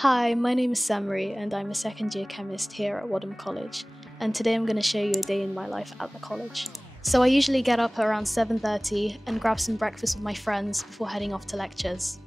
Hi, my name is Samri and I'm a second year chemist here at Wadham College and today I'm going to show you a day in my life at the college. So I usually get up around 7.30 and grab some breakfast with my friends before heading off to lectures.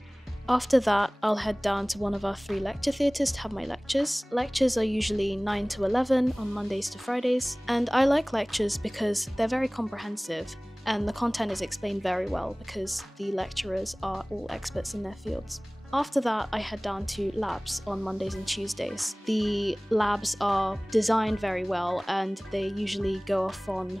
After that, I'll head down to one of our three lecture theatres to have my lectures. Lectures are usually 9 to 11 on Mondays to Fridays, and I like lectures because they're very comprehensive and the content is explained very well because the lecturers are all experts in their fields. After that, I head down to labs on Mondays and Tuesdays. The labs are designed very well and they usually go off on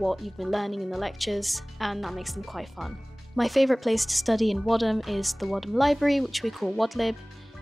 what you've been learning in the lectures, and that makes them quite fun. My favourite place to study in Wadham is the Wadham Library, which we call Wadlib.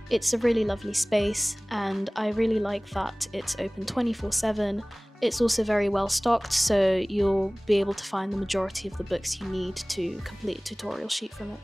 It's a really lovely space, and I really like that it's open 24 7. It's also very well stocked, so you'll be able to find the majority of the books you need to complete a tutorial sheet from it.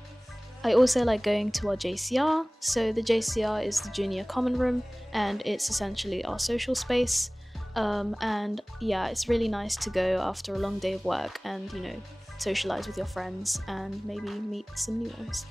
I also like going to our JCR. So, the JCR is the Junior Common Room, and it's essentially our social space. Um, and yeah, it's really nice to go after a long day of work and, you know, socialize with your friends and maybe meet some new ones.